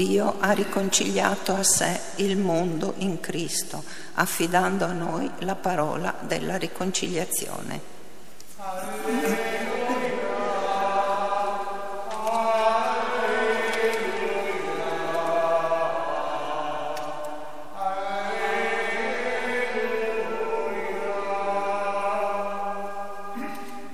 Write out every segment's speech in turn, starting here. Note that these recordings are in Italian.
Dio ha riconciliato a sé il mondo in Cristo, affidando a noi la parola della riconciliazione.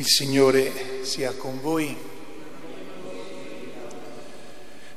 Il Signore sia con voi.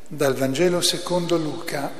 Dal Vangelo secondo Luca.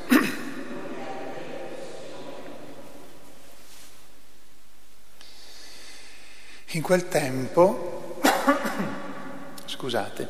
In quel tempo, scusate,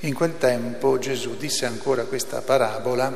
in quel tempo Gesù disse ancora questa parabola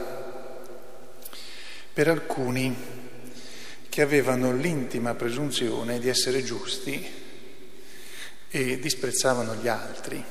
per alcuni che avevano l'intima presunzione di essere giusti e disprezzavano gli altri.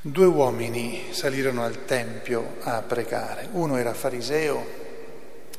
Due uomini salirono al Tempio a pregare, uno era fariseo,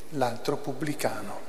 l'altro pubblicano.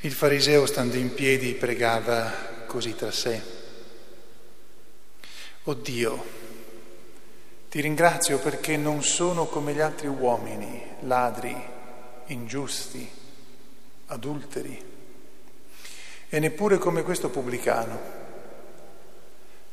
Il fariseo stando in piedi pregava così tra sé. O Dio, ti ringrazio perché non sono come gli altri uomini, ladri, ingiusti, adulteri e neppure come questo pubblicano.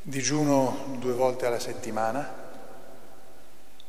Digiuno due volte alla settimana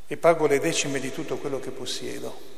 e pago le decime di tutto quello che possiedo.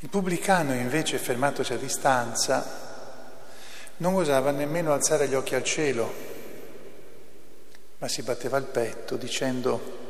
Il pubblicano invece, fermatosi a distanza, non osava nemmeno alzare gli occhi al cielo, ma si batteva il petto dicendo,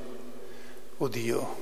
O Dio,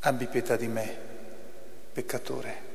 abbi pietà di me, peccatore.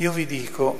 Io vi dico,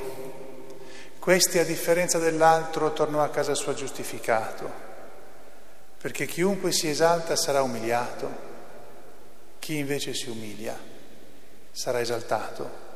questi a differenza dell'altro tornò a casa sua giustificato, perché chiunque si esalta sarà umiliato, chi invece si umilia sarà esaltato.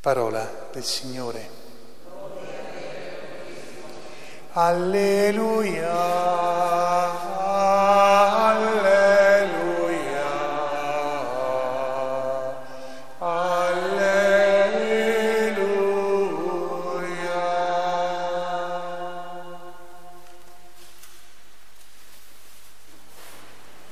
Parola del Signore. Alleluia.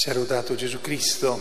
Sia rodato Gesù Cristo.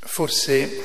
Forse,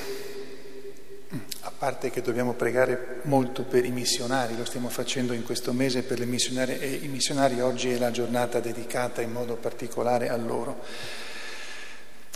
a parte che dobbiamo pregare molto per i missionari, lo stiamo facendo in questo mese per le missionarie e i missionari, oggi è la giornata dedicata in modo particolare a loro.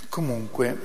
Comunque,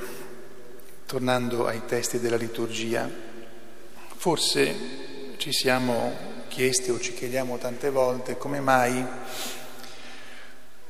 tornando ai testi della liturgia, forse ci siamo chiesti o ci chiediamo tante volte come mai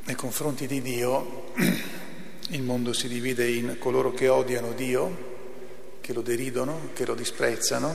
nei confronti di Dio il mondo si divide in coloro che odiano Dio, che lo deridono, che lo disprezzano,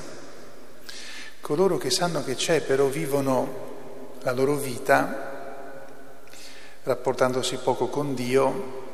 coloro che sanno che c'è però vivono la loro vita rapportandosi poco con Dio,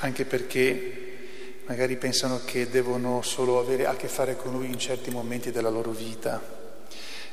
anche perché magari pensano che devono solo avere a che fare con Lui in certi momenti della loro vita.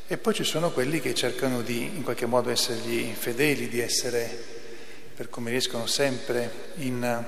E poi ci sono quelli che cercano di in qualche modo essergli fedeli, di essere, per come riescono, sempre in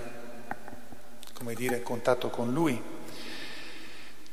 dire, contatto con Lui.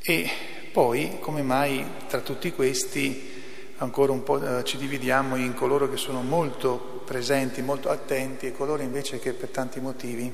E poi, come mai tra tutti questi ancora un po' eh, ci dividiamo in coloro che sono molto presenti, molto attenti e coloro invece che per tanti motivi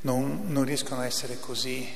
non, non riescono a essere così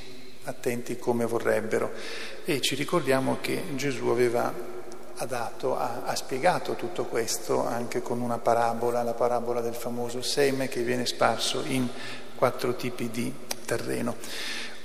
attenti come vorrebbero. E ci ricordiamo che Gesù aveva ha, dato, ha, ha spiegato tutto questo anche con una parabola, la parabola del famoso seme che viene sparso in quattro tipi di terreno.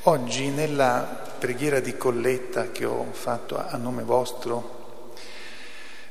Oggi nella preghiera di colletta che ho fatto a nome vostro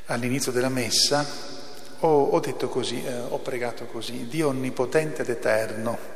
all'inizio della messa, ho, ho detto così, eh, ho pregato così, Dio onnipotente ed eterno,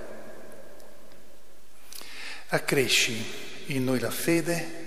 Accresci in noi la fede,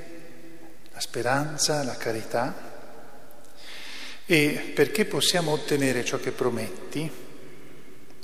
la speranza, la carità e perché possiamo ottenere ciò che prometti,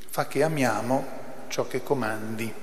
fa che amiamo ciò che comandi.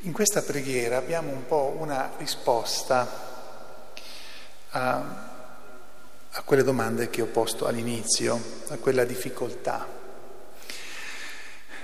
In questa preghiera abbiamo un po' una risposta a, a quelle domande che ho posto all'inizio, a quella difficoltà.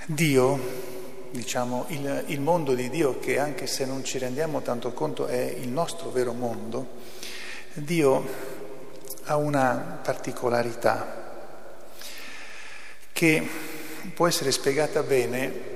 Dio, diciamo, il, il mondo di Dio, che anche se non ci rendiamo tanto conto è il nostro vero mondo, Dio ha una particolarità che può essere spiegata bene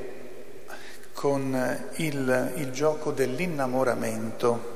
con il, il gioco dell'innamoramento.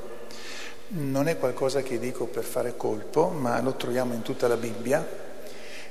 Non è qualcosa che dico per fare colpo, ma lo troviamo in tutta la Bibbia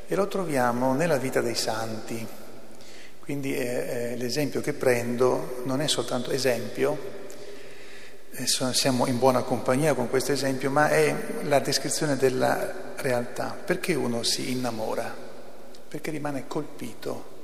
e lo troviamo nella vita dei santi. Quindi eh, l'esempio che prendo non è soltanto esempio, siamo in buona compagnia con questo esempio, ma è la descrizione della realtà. Perché uno si innamora? Perché rimane colpito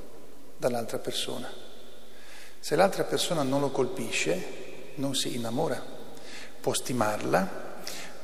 dall'altra persona. Se l'altra persona non lo colpisce, non si innamora. Può stimarla,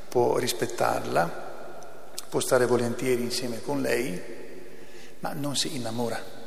può rispettarla, può stare volentieri insieme con lei, ma non si innamora.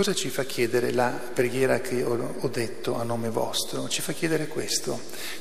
Cosa ci fa chiedere la preghiera che ho, detto a nome vostro? Ci fa chiedere questo.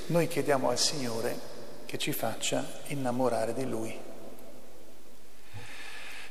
Noi chiediamo al Signore che ci faccia innamorare di Lui.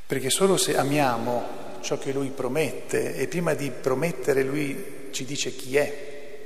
Perché solo se amiamo ciò che lui promette e prima di promettere lui ci dice chi è,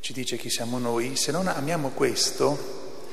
ci dice chi siamo noi, se non amiamo questo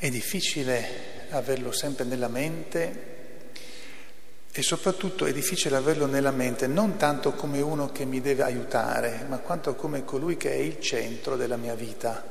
è difficile averlo sempre nella mente e soprattutto è difficile averlo nella mente non tanto come uno che mi deve aiutare, ma quanto come colui che è il centro della mia vita.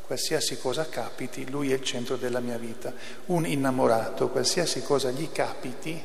Qualsiasi cosa capiti, lui è il centro della mia vita. Un innamorato, qualsiasi cosa gli capiti,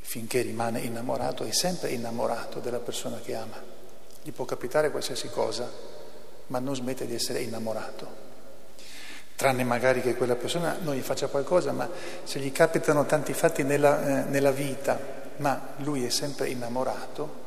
finché rimane innamorato, è sempre innamorato della persona che ama. Gli può capitare qualsiasi cosa, ma non smette di essere innamorato. Tranne magari che quella persona non gli faccia qualcosa, ma se gli capitano tanti fatti nella, eh, nella vita, ma lui è sempre innamorato,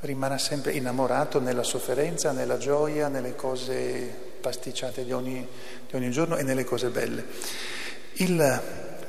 rimarrà sempre innamorato nella sofferenza, nella gioia, nelle cose pasticciate di ogni, di ogni giorno e nelle cose belle. Il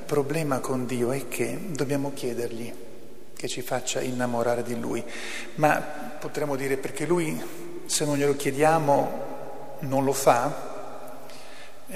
problema con Dio è che dobbiamo chiedergli che ci faccia innamorare di Lui, ma potremmo dire perché Lui, se non glielo chiediamo, non lo fa?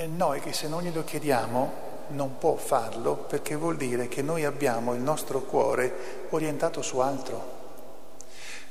No, è che se non glielo chiediamo non può farlo perché vuol dire che noi abbiamo il nostro cuore orientato su altro.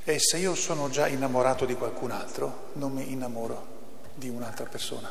E se io sono già innamorato di qualcun altro, non mi innamoro di un'altra persona.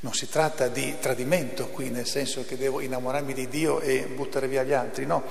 Non si tratta di tradimento qui, nel senso che devo innamorarmi di Dio e buttare via gli altri, no.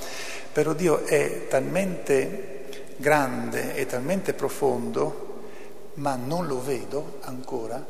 Però Dio è talmente grande e talmente profondo, ma non lo vedo ancora,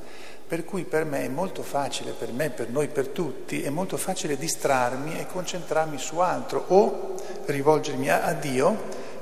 per cui per me è molto facile, per me, per noi, per tutti, è molto facile distrarmi e concentrarmi su altro o rivolgermi a, a Dio,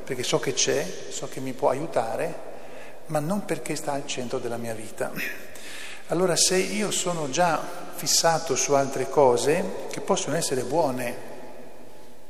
perché so che c'è, so che mi può aiutare, ma non perché sta al centro della mia vita. Allora se io sono già fissato su altre cose che possono essere buone,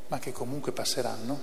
ma che comunque passeranno,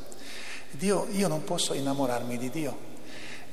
Dio, io non posso innamorarmi di Dio.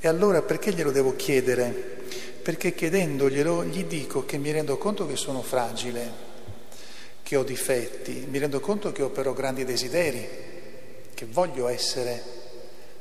E allora perché glielo devo chiedere? Perché chiedendoglielo gli dico che mi rendo conto che sono fragile, che ho difetti, mi rendo conto che ho però grandi desideri, che voglio essere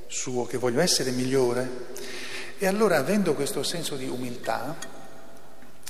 suo, che voglio essere migliore. E allora avendo questo senso di umiltà,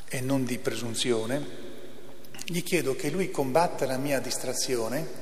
e non di presunzione, gli chiedo che lui combatta la mia distrazione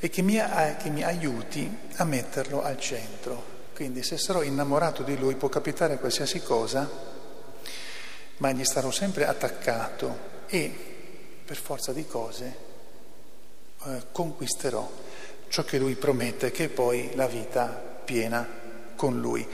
e che mi, che mi aiuti a metterlo al centro. Quindi se sarò innamorato di lui può capitare qualsiasi cosa, ma gli starò sempre attaccato e per forza di cose eh, conquisterò ciò che lui promette, che è poi la vita piena con lui.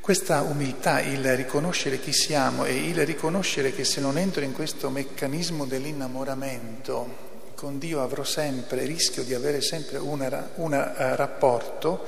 Questa umiltà, il riconoscere chi siamo e il riconoscere che se non entro in questo meccanismo dell'innamoramento con Dio avrò sempre, rischio di avere sempre un uh, rapporto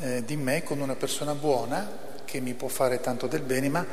eh, di me con una persona buona che mi può fare tanto del bene, ma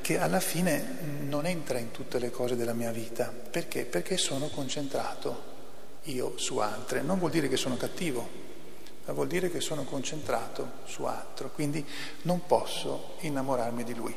che alla fine non entra in tutte le cose della mia vita. Perché? Perché sono concentrato io su altre. Non vuol dire che sono cattivo, vuol dire che sono concentrato su altro, quindi non posso innamorarmi di lui.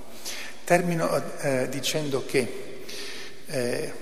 Termino eh, dicendo che, eh,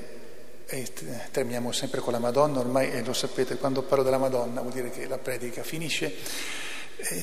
e terminiamo sempre con la Madonna, ormai eh, lo sapete, quando parlo della Madonna vuol dire che la predica finisce, eh,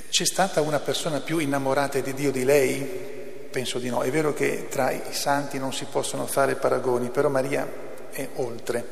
c'è stata una persona più innamorata di Dio di lei? Penso di no. È vero che tra i santi non si possono fare paragoni, però Maria è oltre.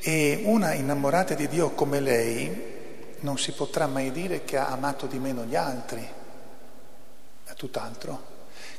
E una innamorata di Dio come lei non si potrà mai dire che ha amato di meno gli altri, è tutt'altro.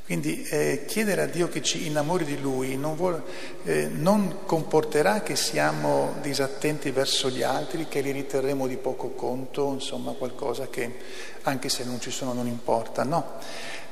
Quindi eh, chiedere a Dio che ci innamori di Lui non, vuole, eh, non, comporterà che siamo disattenti verso gli altri, che li riterremo di poco conto, insomma qualcosa che anche se non ci sono non importa. No,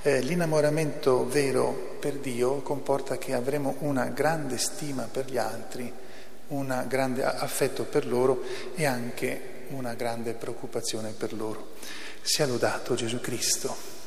eh, l'innamoramento vero per Dio comporta che avremo una grande stima per gli altri, un grande affetto per loro e anche una grande preoccupazione per loro. Sia lodato Gesù Cristo.